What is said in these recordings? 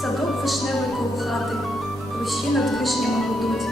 садок вишневий коло хати, Рущі над вишнями гудуть,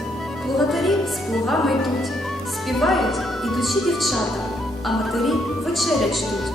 Плугатарі з плугами йдуть, співають ідучі дівчата, а матері вечерять ждуть.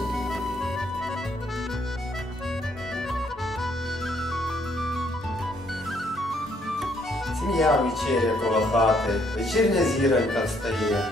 Сім'я вечеря коло хати, вечірня зіронька встає,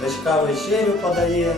дочка вечерю подає,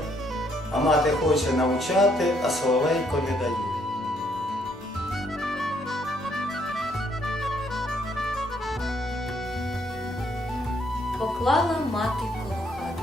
а мати хоче навчати, а словейко не дає. Поклала мати коло хати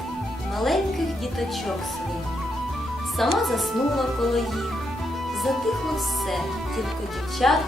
маленьких діточок своїх, сама заснула коло їх, затихло все, тільки дівчата.